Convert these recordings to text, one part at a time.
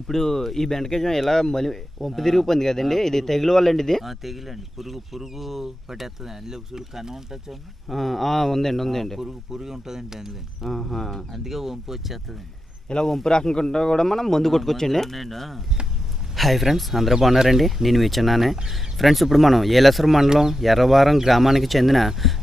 ఇప్పుడు ఈ బెండకాయ ఎలా మలి వంపు తిరిగిపోయింది కదండి? ఇది తెగులు వల్ల అండి ఇది? తెగిలండి. పురుగు పురుగు పట్టేస్తుంది అందులో చూడు కన్నం ఉంటుంది చూడండి. ఉందండి ఉందండి. పురుగు పురుగు ఉంటుందండి అందులో. అందుకే వంపు వచ్చేస్తుందండి ఇలా వంపు రాకుండా కూడా మనం మందు కొట్టుకొచ్చండి. హాయ్ ఫ్రెండ్స్ అందరూ బాగున్నారండి. నేను మీ చిన్నానే. ఫ్రెండ్స్ ఇప్పుడు మనం ఏలసర మండలం ఎర్రవారం గ్రామానికి చెందిన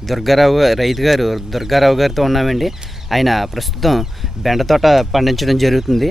దుర్గారావు రైతు గారు దుర్గారావు గారితో ఉన్నామండి. ఆయన ప్రస్తుతం బెండ తోట పండించడం జరుగుతుంది.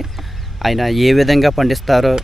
ఆయన ఏ విధంగా పండిస్తారో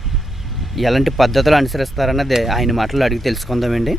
ఎలాంటి పద్ధతులు అనుసరిస్తారన్నది ఆయన మాటలు అడిగి తెలుసుకుందామండి.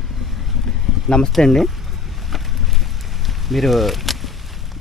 నమస్తే అండి. మీరు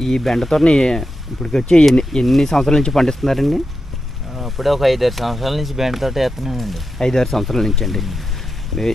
ఈ బెండ తోటని ఇప్పటికి వచ్చి ఎన్ని ఎన్ని సంవత్సరాల నుంచి పండిస్తున్నారండి? ఆ, అప్పుడే ఒక ఐదారు సంవత్సరాల నుంచి బెండ తోట వేస్తున్నానండి ఐదారు సంవత్సరాల నుంచి అండి.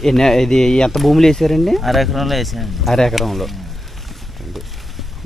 ఎన్ని ఇది ఎంత భూములు వేసారండి? అర ఎకరంలో వేసానండి అర ఎకరంలో.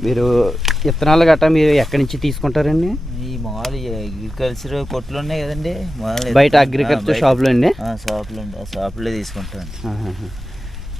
మీరు విత్తనాలు గట్రా మీరు ఎక్కడి నుంచి తీసుకుంటారండి? ఈ మామూలు అగ్రికల్చర్ కొట్లు ఉన్నాయి కదండి మామూలు బయట అగ్రికల్చర్ షాప్లో అండి? షాపులో అండి ఆ షాపులో తీసుకుంటాను ఆహాహా.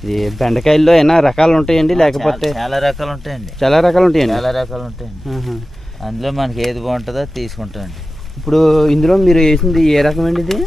ఇది బెండకాయల్లో ఏమైనా రకాలు ఉంటాయండి లేకపోతే చాలా- రకాలు ఉంటాయండి. చాలా రకాలు ఉంటాయండి? చాలా రకాలు ఉంటాయండి. అందులో మనకి ఏది బాగుంటుందో తీసుకుంటామండి. ఇప్పుడు ఇందులో మీరు వేసింది ఏ రకం అండి ఇది?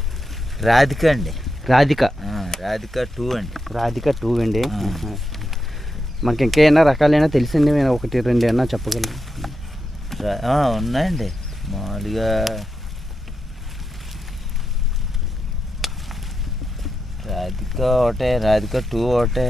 రాధిక అండి. రాధిక. రాధిక టూ అండి. రాధిక టూ అండి. మనకి ఇంకేమైనా రకాలైనా తెలిసింది నేను ఒకటి రెండు అయినా చెప్పగలను ఉన్నాయండి. మామూలుగా రాధిక ఒకటే రాధిక టూ ఒకటే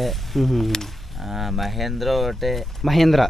మహేంద్ర ఒకటే. మహేంద్ర.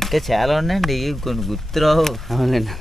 ఇంకా చాలా ఉన్నాయండి కొన్ని గుర్తురావు అవునండి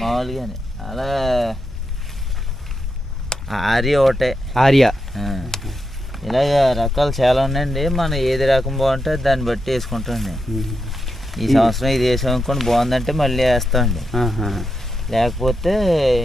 మామూలుగానే. అలా ఆర్య ఒకటే. ఆర్య. ఇలాగ రకాలు చాలా ఉన్నాయండి. మనం ఏది రకం బాగుంటే దాన్ని బట్టి వేసుకుంటామండి. ఈ సంవత్సరం ఇది వేసాం అనుకోండి బాగుందంటే మళ్ళీ వేస్తామండి. లేకపోతే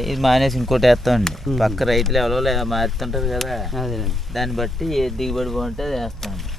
ఇది మానేసి ఇంకోటి వేస్తామండి. పక్క రైతులు ఎవరో మారుతుంటారు కదా దాన్ని బట్టి ఏ దిగుబడి బాగుంటే అది వేస్తామండి.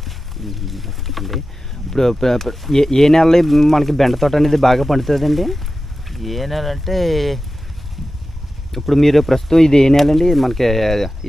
ఇప్పుడు ఏ నెలలో మనకి బెండ తోట అనేది బాగా పండుతుందండి? ఏ నెల అంటే ఇప్పుడు మీరు ప్రస్తుతం ఇది ఏ నెల అండి మనకి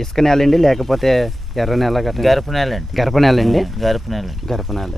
ఇసుక నేల అండి లేకపోతే ఎర్ర నేల గరప నెల అండి గరప నేల అండి గరప నెల. గరప నేల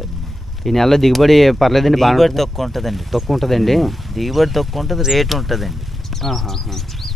ఈ నెలలో దిగుబడి పర్లేదండి బాగా దిగుబడి తక్కువ ఉంటుందండి తక్కువ ఉంటుందండి దిగుబడి తక్కువ ఉంటుంది రేటు ఉంటుందండి.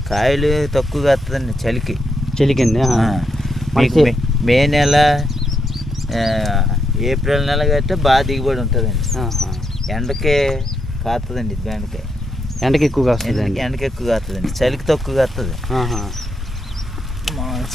కాయలు తక్కువగా వస్తుందండి చలికి. ఆహా. మీకు మే- నెల ఏప్రిల్ నెల గట్టే బాగా దిగుబడి ఉంటుందండి. ఎండకే కాస్తుందండి బెండకాయ ఎండకి ఎక్కువగా వస్తుందండి ఎండకి ఎక్కువ కాస్తుందండి చలికి తక్కువ కాస్తుంది ఆహా. మా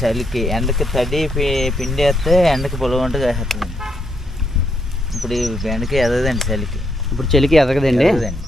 చలికి ఎండకి తడి పిండి వేస్తే ఎండకి పొలగొంట కాస్తుందండి ఇప్పుడు బెండకాయ ఎదగదండి చలికి. ఇప్పుడు చలికి ఎదగదండి? ఎదగదండి.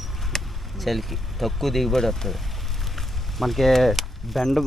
చలికి తక్కువ దిగుబడి వస్తుంది మనకి బెండ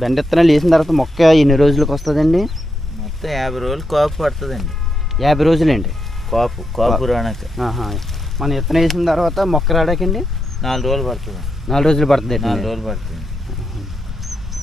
బెండ విత్తనాలు వేసిన తర్వాత మొక్క ఎన్ని రోజులకు వస్తుందండి? మొత్తం యాభై రోజులు కాపు పడుతుందండి. యాభై రోజులండి? కాపు కాపు రానక. మనం విత్తనం వేసిన తర్వాత మొక్క రాడాకండి? నాలుగు రోజులు పడుతుంది. నాలుగు రోజులు పడుతుంది నాలుగు రోజులు పడుతుంది.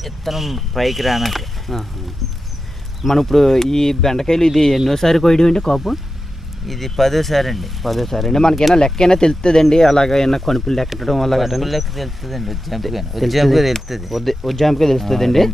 విత్తనం పైకి రానక మనం ఇప్పుడు ఈ బెండకాయలు ఇది ఎన్నోసారి కోయడం అండి కాపు? ఇది పదోసారి అండి పదోసారి అండి. మనకైనా లెక్క అయినా తెలుస్తుందండి అలాగా ఏమైనా కణుపులు లెక్కటం వల్ల తెలుస్తుందండి ఉజ్జాంపుగా తెలుస్తుంది. ఉజ్జాంపుగా తెలుస్తుందండి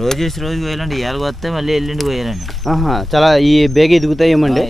రోజు రోజు పోయాలండి ఇవాళ వస్తే మళ్ళీ ఎల్లుండి పోయాలండి ఆహా చాలా ఈ బేగ ఎదుగుతాయేమండి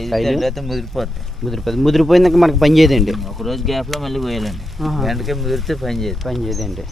ముదిరిపోద్ది. ముదిరిపోతుంది ముదిరిపోయిందాక మనకు పని చేయదండి. ఒక రోజు గ్యాప్లో మళ్ళీ పోయాలండి ఆహా. వెంటకే ముదిరితే పని చేయదు. పని చేయదండి.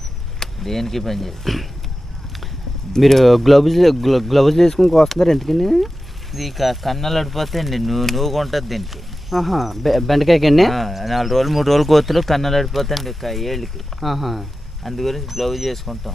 దేనికి పని చేయదు. మీరు గ్లౌజ్ గ్ల- గ్లౌజ్ వేసుకుని కోస్తున్నారు ఎందుకని ఇది కన్నాలు అడిపోతే అండి నువ్వు నువ్వు కొంటుంది దీనికి. ఆహా బె- బెండకాయకండి? ఆ, నాలుగు రోజులు మూడు రోజులు కోతులు కన్నాలు అడిపోతాండి ఏళ్ళకి. అందు గురించి బ్లౌజ్ చేసుకుంటాం.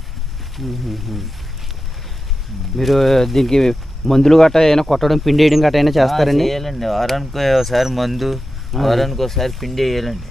మీరు దీనికి మందులు గట్రా అయినా కొట్టడం పిండి వేయడం గట్రా అయినా చేస్తారండి? ఆ, చేయాలండి. వారానికి ఒకసారి మందు వారానికి ఒకసారి పిండి వేయాలండి.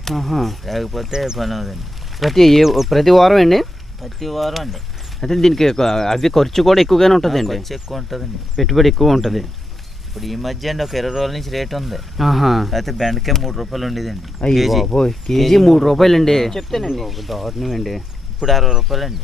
లేకపోతే పని అవుదండి ప్రతి ఏ ప్రతి వారం అండి ప్రతి వారం అండి. అయితే దీనికి ఒక- అవి ఖర్చు కూడా ఎక్కువగానే ఉంటుందండి. ఖర్చు ఎక్కువ ఉంటుందండి. పెట్టుబడి ఎక్కువ ఉంటుంది. ఇప్పుడు ఈ మధ్య అండి ఒక ఇరవై రోజుల నుంచి రేట్ ఉంది. ఆహా. అయితే బెండకాయ మూడు రూపాయలు ఉండేదండి. అయ్యి కేజీ. బాబోయ్. కేజీ మూడు రూపాయలండి. చెప్తానండి. దారుణం అండి ఇప్పుడు అరవై రూపాయలండి.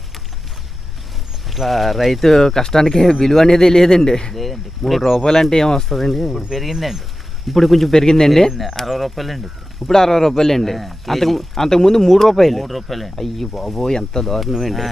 అట్లా రైతు కష్టానికి విలువ అనేది లేదండి. లేదండి. మూడు రూపాయలు అంటే ఏం వస్తుందండి? ఇప్పుడు పెరిగిందండి. ఇప్పుడు కొంచెం పెరిగిందండి. పెరిగింది. అరవై రూపాయలండి ఇప్పుడు. ఇప్పుడు అరవై రూపాయలు అండి అంతకు అంతకుముందు మూడు రూపాయలు. మూడు రూపాయలండి. అయ్యి బాబో ఎంత దారుణం అండి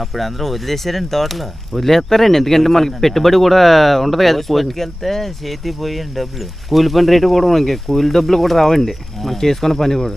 అప్పుడు అందరూ వదిలేసారండి తోటలో. వదిలేస్తారండి. ఎందుకంటే మనకి పెట్టుబడి కూడా ఉండదు కదా. పట్టుకెళ్తే చేతి పోయండి డబ్బులు. కూలి పని రేటు కూడా ఇంక కూలి డబ్బులు కూడా రావండి. మనం చేసుకున్న పని కూడా.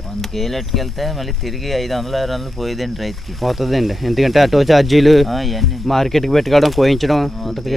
ఎట్టుకెళ్తే మళ్ళీ తిరిగి ఐదు వందలు ఆరు వందలు పోయేదండి రైతుకి. పోతుందండి. ఎందుకంటే ఆటో ఛార్జీలు మార్కెట్కి పెట్టుకోవడం కోయించడం అంటే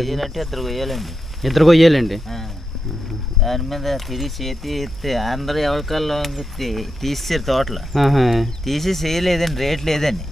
ఇద్దరు కొయ్యాలండి. ఇద్దరు కొయ్యాలండి. దాని మీద తిరిగి చేతి ఎత్తే అందరూ ఎవరికల్లో తీసేసారు తోటలో. తీసి చేయలేదండి రేట్ లేదండి.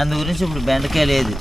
అందు గురించి ఇప్పుడు బెండకాయ లేదు.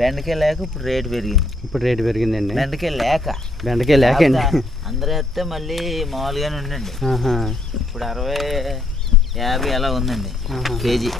బెండకాయ లేక ఇప్పుడు రేటు పెరిగింది. ఇప్పుడు రేటు పెరిగిందండి. బెండకాయ లేక. బెండకాయ లేకండి. అందరూ వేస్తే మళ్ళీ మామూలుగానే ఉండండి. ఇప్పుడు అరవై యాభై అలా ఉందండి. కేజీ.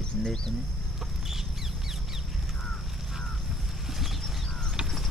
ఎట్టింది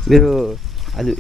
మీరు అది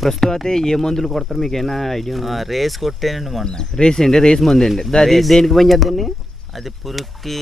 ప్రస్తుతం అయితే ఏ మందులు కొడతారు మీకు ఏమైనా ఐడియా రేస్ కొట్టానండి మొన్న. రేస్ అండి రేస్ మందు అండి అది. దేనికి పని చేద్దండి అది పురుగుకి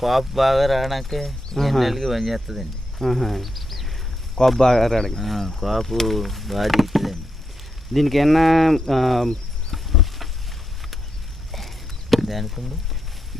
కాపు బాగా రావడానికి ఎన్నెలకి పని చేస్తుందండి కాపు బాగా రావడానికి. కాపు బాగా తీస్తుందండి దీనికి ఏమన్నా దానికి.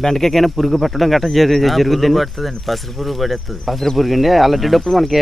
బెండకాయకైనా పురుగు పట్టడం గట్రా జరు ఆ, పురుగు జరుగుద్దండి? పడుతుందండి. పసరు పురుగు పడేస్తుంది పసర పురుగు అండి. అలాంటప్పుడు మనకి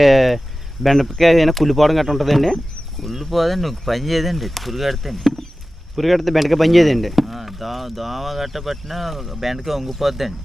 బెండకాయ అయినా కుళ్ళిపోవడం గట్రా ఉంటుందండి? కుళ్ళిపోదండి నువ్వు పని చేయదండి పురుగు కడితేండి. పురుగు కడితే బెండకాయ పని చేయదండి? దోమ గట్ట పట్టినా బెండకాయ వంగిపోద్దండి.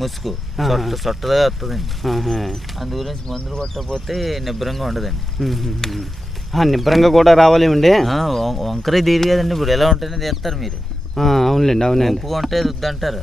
ముసుగు. సొట్ట సొట్టగా వస్తుందండి ఆహా. అందు గురించి మందులు కొట్టకపోతే నిబ్బరంగా ఉండదండి. నిబ్బరంగా కూడా రావాలేమండి? వంకరే తీరు కదండి ఇప్పుడు ఎలా ఉంటేనే తీస్తారు మీరు. అవునులేండి అవునండి. వంపుగా ఉంటే వద్దంటారు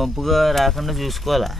వంపుగా రాకుండా చూసుకోవాలా?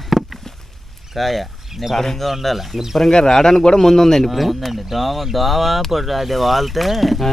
కాయ. నిబ్బరంగా ఉండాలా? నిబ్బరంగా రావడానికి కూడా ముందు ఉందండి ఇప్పుడు. ఉందండి. దోమ దోమ పడు అది వాళ్తే ఆ,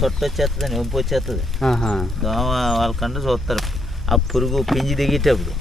సొట్ట వచ్చేస్తుందండి వంపు వచ్చేస్తుంది. దోమ వాళ్ళకంటే చూస్తారు. ఆ పురుగు పింజి దిగేటప్పుడు.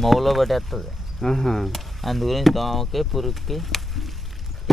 మౌలో పట్టేస్తుంది ఆహా. అందు గురించి దోమకి పురుగుకి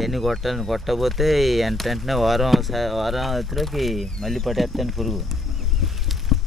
ఎన్ని కొట్టాలని కొట్టకపోతే వెంట వెంటనే వారం వారం అవుతులోకి మళ్ళీ పట్టేస్తాను పురుగు.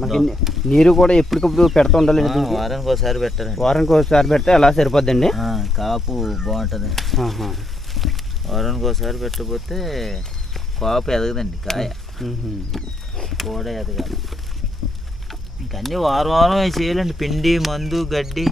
మనకి నీరు కూడా ఎప్పటికప్పుడు పెడతా దీనికి వారానికి ఒకసారి పెట్టారండి వారానికి ఒకసారి పెడితే అలా సరిపోద్దండి? కాపు బాగుంటుంది. వారానికి ఒకసారి పెట్టకపోతే కాపు ఎదగదండి కాయ. కూడా ఎదగాలి. ఇంకన్నీ వారం వారం చేయాలండి. పిండి మందు గడ్డి.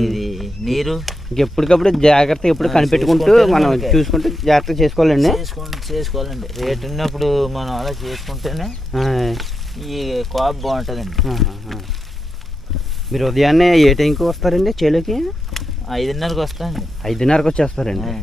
ఇది నీరు. ఎప్పటికప్పుడు జాగ్రత్తగా ఎప్పుడు కనిపెట్టుకుంటూ మనం చూసుకుంటూ జాగ్రత్తగా చేసుకోవాలండి. చేసుకోవాలండి. రేటు ఉన్నప్పుడు మనం అలా చేసుకుంటేనే ఈ కాపు బాగుంటుందండి. మీరు ఉదయాన్నే ఏ టైంకి వస్తారండి చేలోకి? ఐదున్నరకు వస్తాండి ఐదున్నరకు వచ్చేస్తారండి.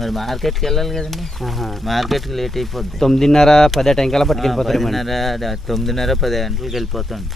మరి మార్కెట్కి వెళ్ళాలి కదండి. మార్కెట్కి లేట్ అయిపోద్ది. తొమ్మిదిన్నర పది టైంకి అలా ద- తొమ్మిదిన్నర పది గంటలకు వెళ్ళిపోతాం.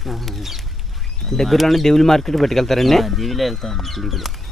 దగ్గరలోనే దేవుల మార్కెట్ పెట్టుకెళ్తారండి. దీవిలో వెళ్తాం. దిగులు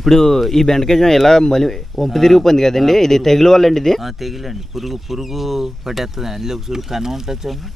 ఇప్పుడు ఈ బెండకాయ ఎలా మలి వంపు తిరిగిపోయింది కదండి? ఇది తెగులు వల్ల అండి ఇది తెగిలండి. పురుగు పురుగు పట్టేస్తుంది అందులో చూడు కన్నం ఉంటుంది చూడండి.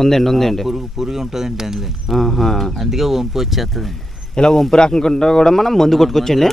ఉందండి ఉందండి. పురుగు పురుగు ఉంటుందండి అందులో. అందుకే వంపు వచ్చేస్తుందండి ఇలా వంపు రాకుండా కూడా మనం మందు కొట్టుకోవచ్చండి.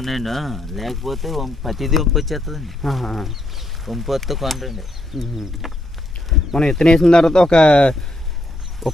లేకపోతే ప్రతిదీ వంపు వచ్చేస్తుందండి. వంపు వస్తే కొనరండి. మనం విత్తనం వేసిన తర్వాత ఒక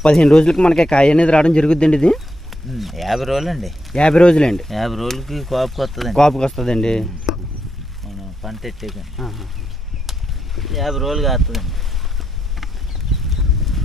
పదిహేను రోజులకి మనకి కాయ అనేది రావడం జరుగుద్దండి ఇది? యాభై రోజులు అండి యాభై రోజులండి. యాభై రోజులకి కాపుకి వస్తుందండి. కాపుకి వస్తుందండి. మనం పంట. యాభై రోజులు కాస్తుందండి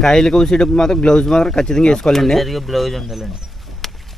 కాయలు కోసేటప్పుడు మాత్రం గ్లౌజ్ మాత్రం ఖచ్చితంగా వేసుకోవాలండి. బ్లౌజ్ ఉండాలండి.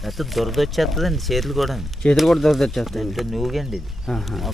లేకపోతే దురద వచ్చేస్తుందండి చేతులు కూడా చేతులు కూడా దొరద వచ్చేస్తాయండి. ఎంత నూగండి ఇది.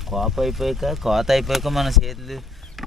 కోప అయిపోయాక కోత అయిపోయాక మన చేతులు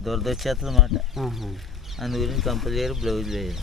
దురద వచ్చేస్తుంది అన్నమాట ఆహా. అందు గురించి కంపల్సరీ బ్లౌజ్ వేయాలి.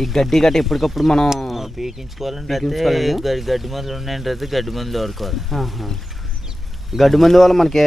ఈ గడ్డి గట్ట ఎప్పటికప్పుడు మనం పీకించుకోవాలంటే? గడ్డి మందులు ఉన్నాయంటే అయితే గడ్డి మందులు వాడుకోవాలి. గడ్డి మందు వల్ల మనకి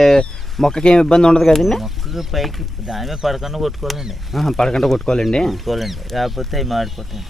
మొక్కకి ఏమి ఇబ్బంది ఉండదు కదండి? మొక్కకి పైకి దాని మీద పడకుండా కొట్టుకోవాలండి. పడకుండా కొట్టుకోవాలండి. కొట్టుకోవాలండి. రాకపోతే అవి మాడిపోతాయి.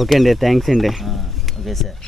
ఓకే అండి థ్యాంక్స్ అండి. Okay sir.